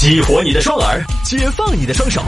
激活你的双耳，解放你的双手，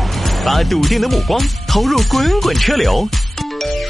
把笃定的目光投入滚滚车流。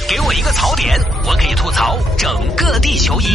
给我一个槽点，我可以吐槽整个地球仪。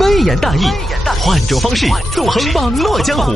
微言大义，换种方式纵横网络江湖。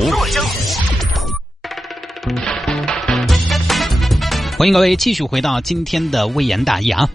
欢迎各位继续回到今天的微言大义啊！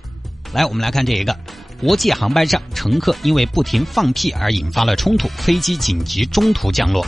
来，我们来看这一个：国际航班上乘客因为不停放屁而引发了冲突，飞机紧急中途降落。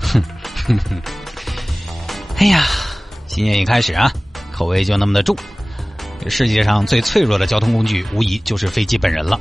哼哼哼！哎呀，新年一开始啊，口味就那么的重。世界上最脆弱的交通工具，无疑就是飞机本人了，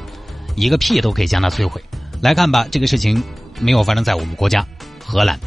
一个屁都可以将它摧毁。来看吧，这个事情没有发生在我们国家，荷兰。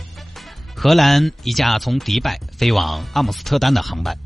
荷兰一架从迪拜飞往阿姆斯特丹的航班。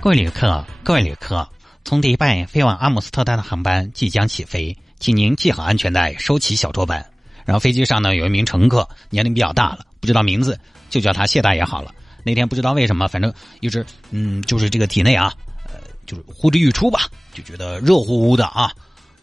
各位旅客，各位旅客，从迪拜飞往阿姆斯特丹的航班即将起飞，请您系好安全带，收起小桌板。然后飞机上呢，有一名乘客，年龄比较大了，不知道名字，就叫他谢大爷好了。那天不知道为什么，反正一直嗯，就是这个体内啊，呃，就是呼之欲出吧，就觉得热乎乎的啊，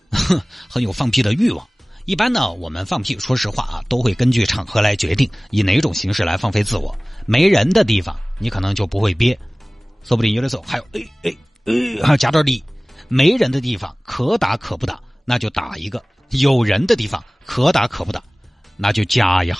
很有放屁的欲望。一般呢，我们放屁，说实话啊，都会根据场合来决定，以哪种形式来放飞自我。没人的地方，你可能就不会憋。说不定有的时候还有哎哎哎，还要加点力。没人的地方可打可不打，那就打一个；有人的地方可打可不打，那就加一下。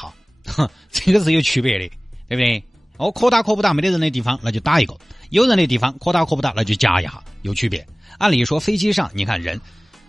哼，这个是有区别的，对不对？哦，可打可不打，没得人的地方那就打一个；有人的地方可打可不打，那就加一下，有区别。按理说飞机上，你看人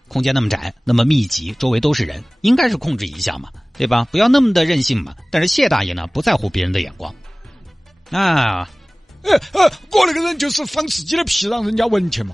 空间那么窄，那么密集，周围都是人，应该是控制一下嘛，对吧？不要那么的任性嘛。但是谢大爷呢，不在乎别人的眼光，啊。呃呃，我那个人就是放自己的屁，让人家闻去嘛。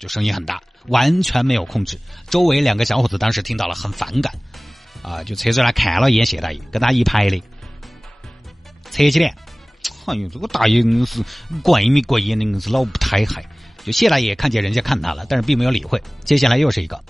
就声音很大，完全没有控制。周围两个小伙子当时听到了，很反感，啊，就侧出来看了一眼谢大爷，跟他一排的，扯起来。哎呦，这个大爷硬是怪咪怪眼的，硬是老不太害。就谢大爷看见人家看他了，但是并没有理会。接下来又是一个，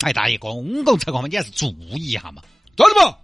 哎，大爷，公共场合嘛你还是注意一下嘛，抓住不？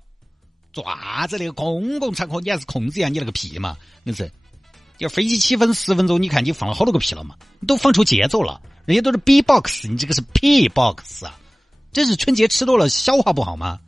抓子那个公共场合，你还是控制一下你那个屁嘛？那是，要飞机起飞十分钟，你看你放了好多个屁了嘛？你都放出节奏了，人家都是 B box，你这个是 P box 啊！这是春节吃多了消化不好吗？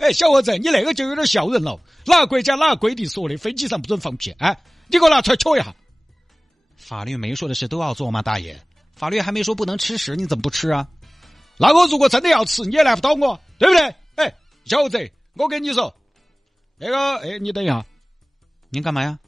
嘿，哎，小伙子，你那个就有点笑人了。哪个国家哪个规定说的飞机上不准放屁？哎，你给我拿出来瞧一下。法律没说的事都要做吗，大爷？法律还没说不能吃屎，你怎么不吃啊？那我如果真的要吃，你也难不倒我，对不对？哎，小伙子。我跟你说，那个，哎，你等一下，你干嘛呀？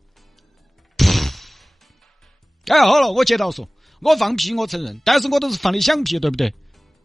哎，好了，我接到说，我放屁我承认，但是我都是放的响屁，对不对？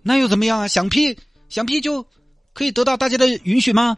那又怎么样啊？响屁，响屁就可以得到大家的允许吗？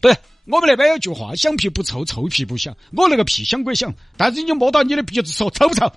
对，我们那边有句话，响屁不臭，臭屁不响。我那个屁响归响，但是你摸到你的鼻子说臭不臭？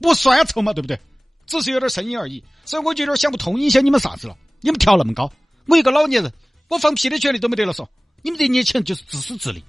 不算臭嘛，对不对？只是有点声音而已，所以我就有点想不通，影响你们啥子了？你们调那么高，我一个老年人。我放屁的权利都没得了，说你们这年轻人就是自私自利。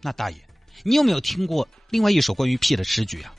那大爷，你有没有听过另外一首关于屁的诗句啊？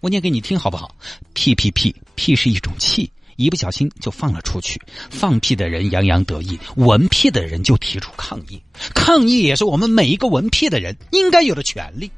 我念给你听好不好？屁屁屁屁是一种气，一不小心就放了出去。放屁的人洋洋得意，闻屁的人就提出抗议。抗议也是我们每一个闻屁的人应该有的权利。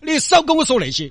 你少跟我说那些，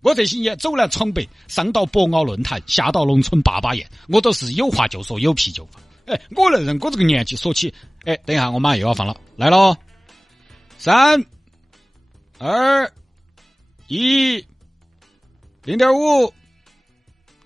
我这些年走南闯北，上到博鳌论坛，下到农村坝坝宴，我都是有话就说，有屁就放。哎，我能人，我这个年纪说起，哎，等一下，我马上又要放了，来喽，三、二、一，零点五，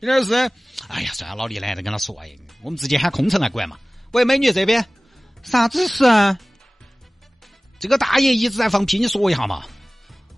零点四，哎呀，算了，老李懒得跟他说，哎，我们直接喊空乘来管嘛。喂，美女这边，啥子事啊？这个大爷一直在放屁，你说一下嘛。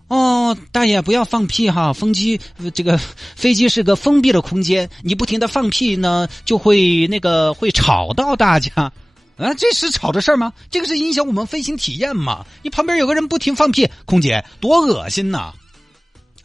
哦，大爷不要放屁哈！风机这个飞机是个封闭的空间，你不停的放屁呢，就会那个会吵到大家啊！这是吵的事儿吗？这个是影响我们飞行体验嘛？你旁边有个人不停放屁，空姐多恶心呐！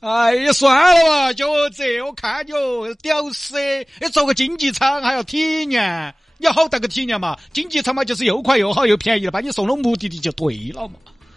哎呀，算了吧，就这，我看你哦，屌丝！你坐个经济舱还要体验，你好大个体验嘛？经济舱嘛，就是又快又好又便宜的，把你送到目的地就对了嘛。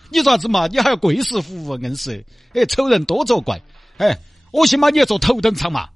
你啥子嘛？你还要贵式服务，硬是哎，丑人多作怪哎！我起码你要坐头等舱嘛。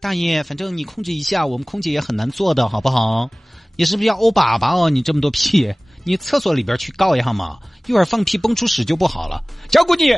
大爷，反正你控制一下，我们空姐也很难做的，好不好？你是不是要欧爸爸哦？你这么多屁，你厕所里边去告一下嘛！一会儿放屁崩出屎就不好了。交给你，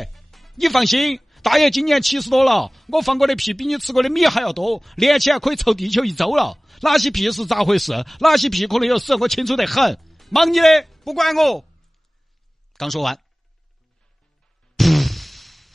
你放心，大爷今年七十多了，我放过的屁比你吃过的米还要多，连起来可以凑地球一周了。哪些屁是咋回事？哪些屁可能有事？我清楚得很。忙你的，不管我。刚说完，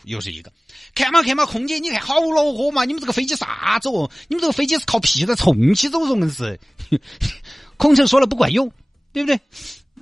又是一个。看嘛看嘛，空姐，你看好恼火嘛！你们这个飞机啥子哦？你们这个飞机是靠屁在冲起走，硬是。空乘说了不管用，对不对？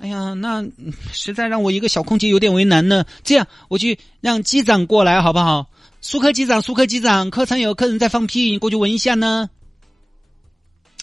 哎呀，那实在让我一个小空姐有点为难呢。这样，我去让机长过来好不好？苏克机长，苏克机长，客舱有客人在放屁，你过去闻一下呢。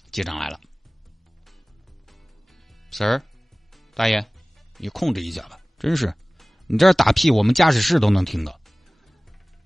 机长来了，Sir，大爷，你控制一下吧。真是，你这打屁，我们驾驶室都能听到。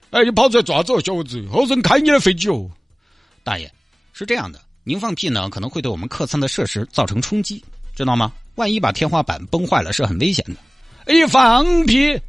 哎，你跑出来抓子哦，小伙子！好生开你的飞机哦，大爷，是这样的，您放屁呢，可能会对我们客舱的设施造成冲击，知道吗？万一把天花板崩坏了，是很危险的。哎，放屁！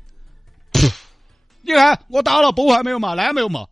你看我打了，崩坏没有嘛？来没有嘛？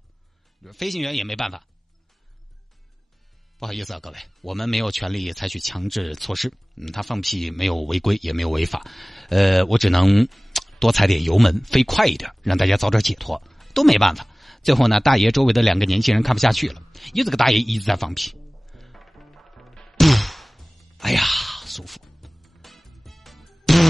飞行员也没办法。不好意思啊，各位，我们没有权利采取强制措施。嗯，他放屁没有违规，也没有违法。呃，我只能多踩点油门，飞快一点，让大家早点解脱。都没办法，最后呢，大爷周围的两个年轻人看不下去了，你这个大爷一直在放屁，哎呀，舒服，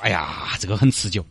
哎呀，这个很持久，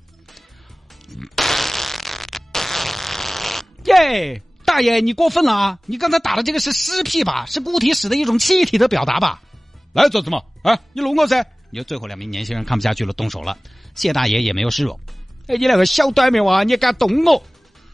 耶，大爷你过分了啊！你刚才打的这个是尸屁吧？是固体屎的一种气体的表达吧？来做什么？啊，你弄我噻！你说最后两名年轻人看不下去了，动手了，谢大爷也没有示弱。哎，你那个小短命娃，你敢动我？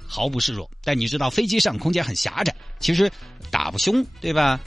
毫不示弱。但你知道飞机上空间很狭窄，其实打不凶，对吧？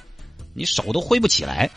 你手都挥不起来，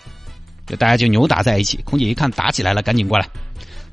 就大家就扭打在一起。空姐一看打起来了，赶紧过来。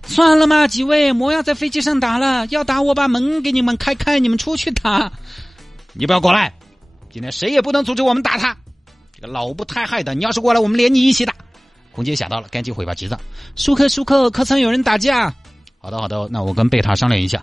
算了嘛，几位，莫要在飞机上打了。要打我把门给你们开开，你们出去打。你不要过来，今天谁也不能阻止我们打他。这个老不太害的，你要是过来，我们连你一起打。空姐想到了，赶紧回吧机长。舒克，舒克，客舱有人打架。好的，好的，那我跟贝塔商量一下。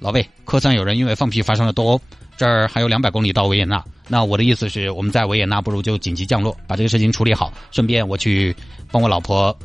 老贝，客舱有人因为放屁发生了斗殴，这儿还有两百公里到维也纳。那我的意思是，我们在维也纳不如就紧急降落，把这个事情处理好，顺便我去帮我老婆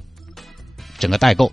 整个代购。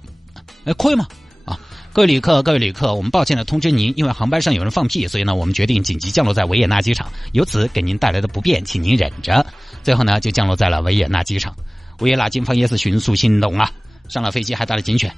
哎，可以吗？啊，各位旅客，各位旅客，我们抱歉的通知您，因为航班上有人放屁，所以呢，我们决定紧急降落在维也纳机场，由此给您带来的不便，请您忍着。最后呢，就降落在了维也纳机场。维也纳警方也是迅速行动啊，上了飞机还带了警犬。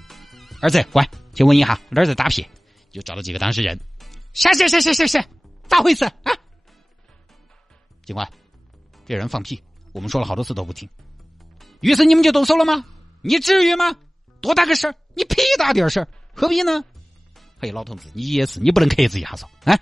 儿子，乖，去问一下哪儿在打屁，就找了几个当事人。是是是是是是，咋回事啊？警官，这人放屁，我们说了好多次都不听，于是你们就动手了吗？你至于吗？多大个事儿？你屁大点事儿，何必呢？嘿，老同志，你也是，你不能克制一下嗦？哎，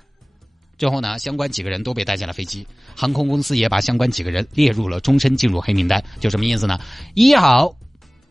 最后呢，相关几个人都被带进了飞机，航空公司也把相关几个人列入了终身进入黑名单。就什么意思呢？一号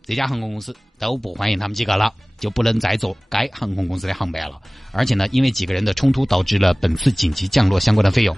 这家航空公司都不欢迎他们几个了。就不能再坐该航空公司的航班了，而且呢，因为几个人的冲突导致了本次紧急降落相关的费用，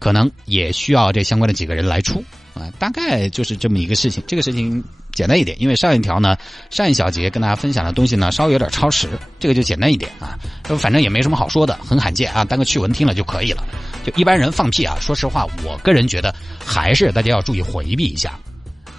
可能也需要这相关的几个人来出啊，大概就是这么一个事情。这个事情简单一点，因为上一条呢，上一小节跟大家分享的东西呢，稍微有点超时，这个就简单一点啊，反正也没什么好说的，很罕见啊，当个趣闻听了就可以了。就一般人放屁啊，说实话，我个人觉得还是大家要注意回避一下。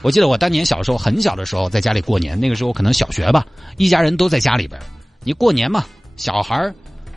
我记得我当年小时候很小的时候，在家里过年，那个时候可能小学吧，一家人都在家里边。你过年嘛，小孩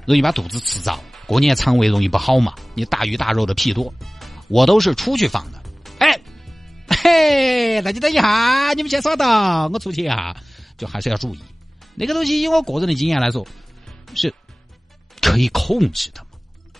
容易把肚子吃着，过年肠胃容易不好嘛。你大鱼大肉的屁多，我都是出去放的。哎，嘿，大家等一下，你们先耍到，我出去一下，就还是要注意。那个东西，以我个人的经验来说，是可以控制的嘛，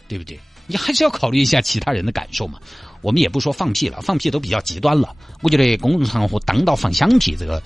对不对？你还是要考虑一下其他人的感受嘛。我们也不说放屁了，放屁都比较极端了。我觉得公共场合当道放响屁这个，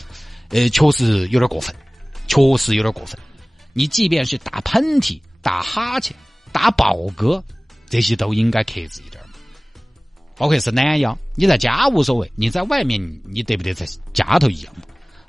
呃，确实有点过分，确实有点过分。你即便是打喷嚏、打哈欠、打饱嗝，这些都应该克制一点包括是懒腰，你在家无所谓，你在外面你得不得在家头一样嘛？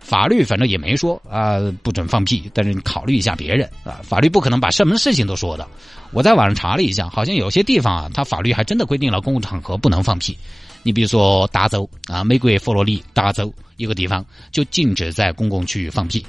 法律反正也没说啊，不准放屁，但是你考虑一下别人啊，法律不可能把什么事情都说的。我在网上查了一下，好像有些地方啊，它法律还真的规定了公共场合不能放屁。你比如说达州啊，美国佛罗里达州一个地方就禁止在公共区域放屁。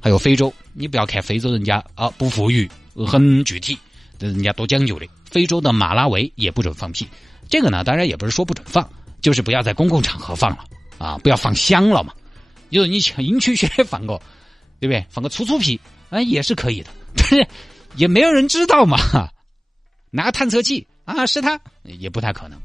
还有非洲，你不要看非洲人家啊不富裕，很具体，人家多讲究的。非洲的马拉维也不准放屁。这个呢，当然也不是说不准放，就是不要在公共场合放了啊，不要放香了嘛。你说你营区区放个，对不对？放个粗粗屁，哎，也是可以的。但 是也没有人知道嘛。拿探测器啊，是他也不太可能。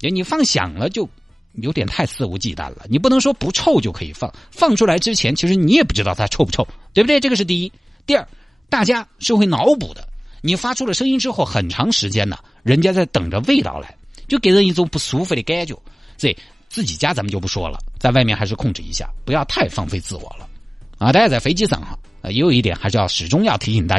你放响了就有点太肆无忌惮了。你不能说不臭就可以放，放出来之前其实你也不知道它臭不臭，对不对？这个是第一。第二，大家是会脑补的。你发出了声音之后，很长时间呢，人家在等着味道来，就给人一种不舒服的感觉。所以自己家咱们就不说了，在外面还是控制一下，不要太放飞自我了。啊，大家在飞机上哈，也有一点还是要始终要提醒大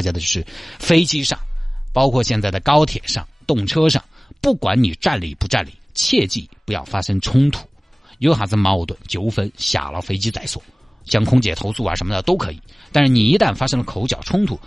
家的，就是飞机上，包括现在的高铁上、动车上，不管你站立不站立，切记不要发生冲突。有啥子矛盾纠纷，下了飞机再说，向空姐投诉啊什么的都可以。但是你一旦发生了口角冲突，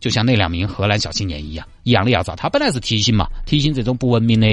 就像那两名荷兰小青年一样，一样的要遭。他本来是提醒嘛，提醒这种不文明的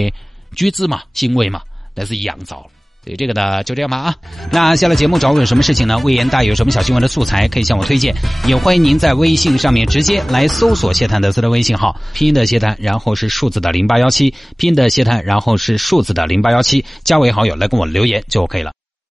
举止嘛、行为嘛，但是一样遭了。对这个的，就这样吧啊。那下了节目找我有什么事情呢？魏延大有什么小新闻的素材可以向我推荐，也欢迎您在微信上面直接来搜索谢探德斯的微信号，拼音的谢探，然后是数字的零八幺七，拼音的谢探，然后是数字的零八幺七，加为好友来跟我留言就 OK 了。